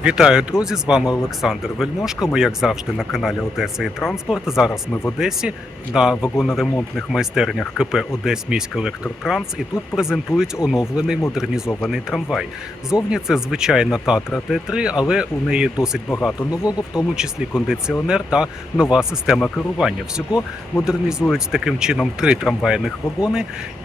Вітаю, друзі! З вами Олександр Вельмошко. Ми, як завжди, на каналі Одеса і Транспорт. Зараз ми в Одесі на вагоноремонтних майстернях КП Одесь міськ Електротранс. І тут презентують оновлений модернізований трамвай. Зовні це звичайна Татра Т3, але у неї досить багато нового, в тому числі кондиціонер та нова система керування. Всього модернізують таким чином три трамвайних вагони,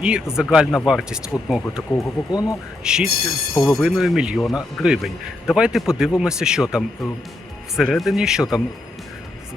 і загальна вартість одного такого вагону 6,5 мільйона гривень. Давайте подивимося, що там е, всередині, що там е,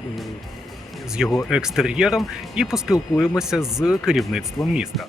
з його екстер'єром, і поспілкуємося з керівництвом міста.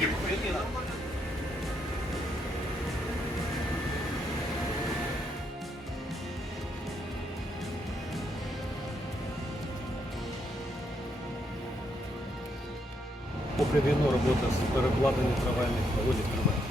Попри війну робота з перекладенням трамвайних вагонів триває.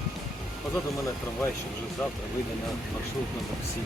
Позаду мене трамвай, що вже завтра вийде на маршрут номер 7.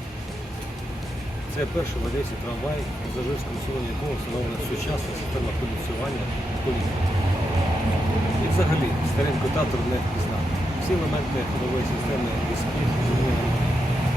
Це перший в Одесі трамвай, за жирським селом якого встановлена сучасна система кондиціювання повітря. І взагалі старинку татор не впізнати. Всі елементи нової системи війські змінені.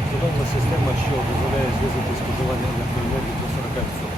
Встановлена система, що дозволяє знизити споживання електроенергії до 40%,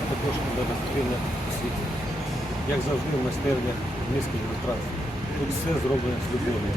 а також енергоефективне освітлення як завжди в майстернях міських електрацій. Тут все зроблено з любов'ю,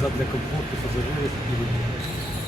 задля комфорту пасажирів і водія.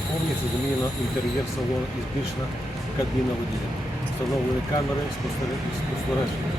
Повністю замінено інтер'єр салону і збільшена кабіна водія. Встановлені камери спостереження-.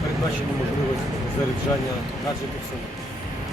Передбачена можливість заряджання гаджетів салону,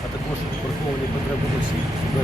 а також враховані потреби осіб з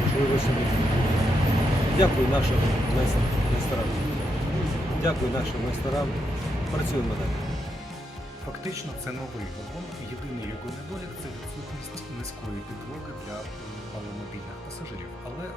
можливостями. Дякую нашим майстрам. Дякую нашим майстрам. Працюємо далі. Фактично, це новий вагон. Єдиний його недолік це відсутність низької підлоги для маломобільних пасажирів. Але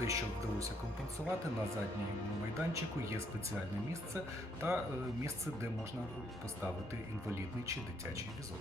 дещо вдалося компенсувати на задньому майданчику. Є спеціальне місце та е, місце, де можна поставити інвалідний чи дитячий візок.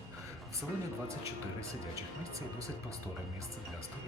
В салоні 24 сидячих місця і досить просторе місце для стояння.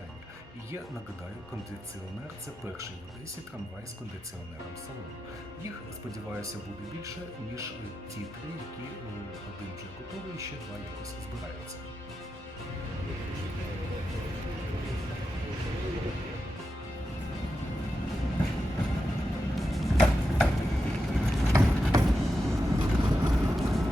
Є, нагадаю, кондиціонер це перший в Одесі трамвай з кондиціонером салону. Їх, сподіваюся, буде більше, ніж ті три, які е, один вже готовий, ще два якось збираються.